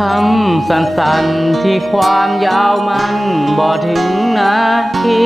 คำสั้นๆที่ความยาวมันบ่ถึงนาที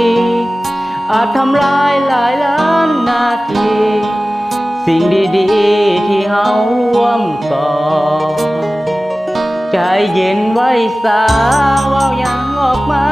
อาจทำลายหลายล้านนาที สิ่งดีๆที่เฮาร่วมก่อใจเย็นไว้สาว่ายังออกมา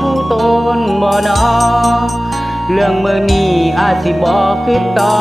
ผู้ตนบ่นอ เรื่องมือนี้อาจสิบอกขึ้นต่อ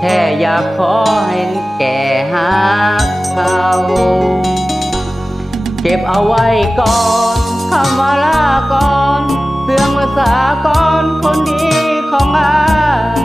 แค่อยากขอให้แก่หาเขา เก็บเอาไว้ก่อนคำว่าลาก่อนเสื่องภาษาก่อนคนดีของอาย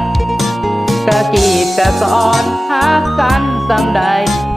ตะกีบแต่ก่อนหากันสำใด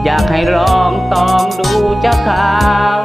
อยากให้ลองตองดูจะข่าว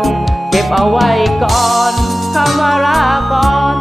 เก็บเอาไว้ก่อนคำว่าลาก่อน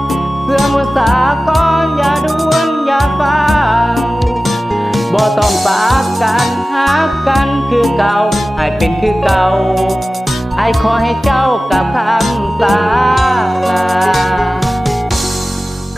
เสื่องภาษาก่อนอย่าด่วนอย่าฟ้าบ่ต้องปากกันหักกันคือเก่าให้เป็นคือเก่า ไอ้ขอให้เจ้ากับคำสาลา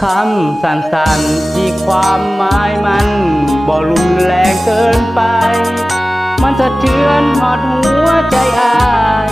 คำสั้นๆที่ความหมายมันบ่รุนแรงเกินไป มันสะเทือนหอดหัวใจอาย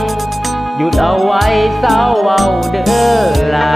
หยุดเอาไว้เศร้าเว้าเด้อลา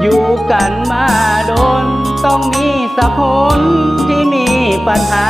อยู่กันมาโดน ต้องมีสักคนที่มีปัญหา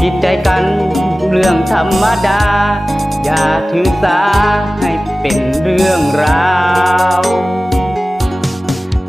ผิดใจกันเรื่องธรรมดา อย่าถือสาให้เป็นเรื่องราว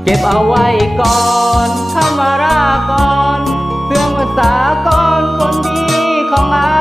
เก็บเอาไว้ก่อนคำว่าลาก่อนเรื่องภาษาก่อนคนดีของอา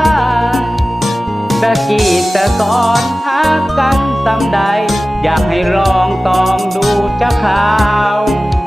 ตะกี้ต่ก่อนหากันสำใด อยากให้ลองตองดูจะข่าว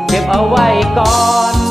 เก็บเอาไว้ก่อน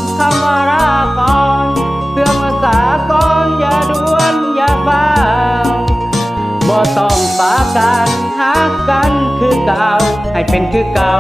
ต้องปากันหักกันคือเก่าให้เป็นคือเก่า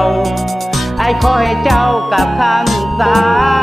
ไอ้ขอให้เจ้ากับคำสาลา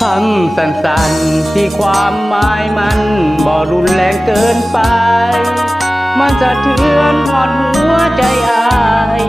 คำสั้นๆ ที่ความหมายมันบ่รุนแรงเกินไป มันจะเทือนหอดหัวใจอาย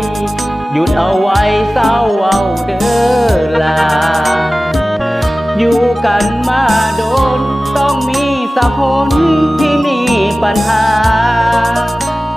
หยุดเอาไว้เศร้าเอาเด้อลา อยู่กันมาโดน ต้องมีสักคนที่มีปัญหา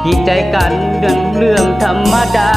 ผิดใจกันเรื่องเรื่องธรรมดา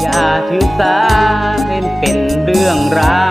อย่าถือสาเป็นเป็นเรื่องรา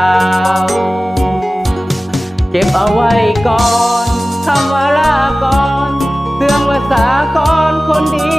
าษาก่อนคนดี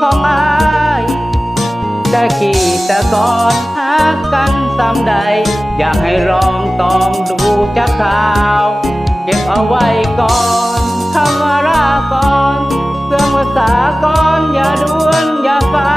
ของอายตะกี้แต่กอนหากันสำใด อยากให้ลองตองดูจะข่าว เก็บเอาไว้ก่อนคำว่าลาก่อนเสื่องภาษาก่อนอย่าด่วนอย่าฟ้า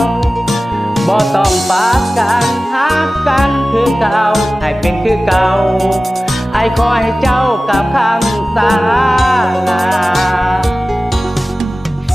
วบ่ต้องปากกันหักกันคือเก่าให้เป็นคือเก่าไอ้ขอให้เจ้ากับคำสาลา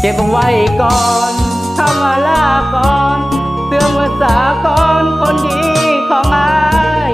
เก็บเอาไว้ก่อนคำว่าลาก่อนเสื่องภาษาก่อนคนดีของอาย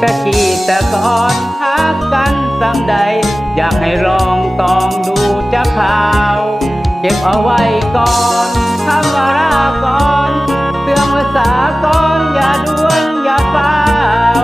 ตะกี้แต่ก่อนหักกันสำใด อยากให้ลองตองดูจะข่าว เก็บเอาไว้ก่อนคำว่าลาก่อนเสื่องภาษาก่อนอย่าด่วนอย่าฟ้าว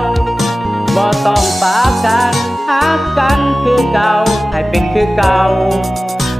บ่ต้องปากกันหักกันคือเก่าให้เป็นคือเก่า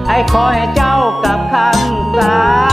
ไอ้คอยเจ้ากับคำสา